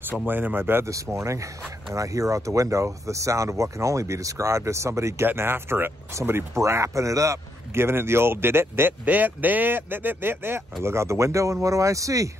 So I'm laying in my bed this morning and I hear out the window the sound of what can only be described as somebody getting after it. Somebody brapping it up, giving it the old did it, did did did did did did did. I look out the window and what do I see?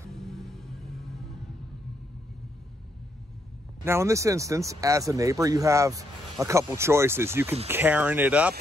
Now in this instance, as a neighbor, you have a couple choices. You can Karen it up,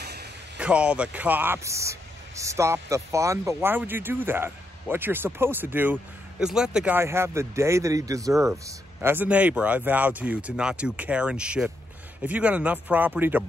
call the cops, stop the fun, but why would you do that? What you're supposed to do is let the guy have the day that he deserves. As a neighbor, I vow to you to not do Karen shit. If you got enough property to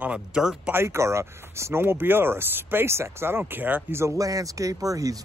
on a dirt bike or a snowmobile or a SpaceX, I don't care. He's a landscaper. He's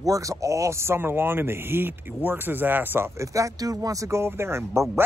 works all summer long in the heat. He works his ass off. If that dude wants to go over there and I'm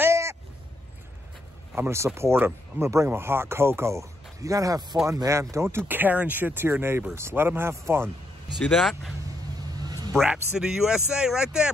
to support him. I'm to bring him a hot cocoa. You got to have fun, man. Don't do Karen shit to your neighbors. Let them have fun. See that? Brap City, USA right there.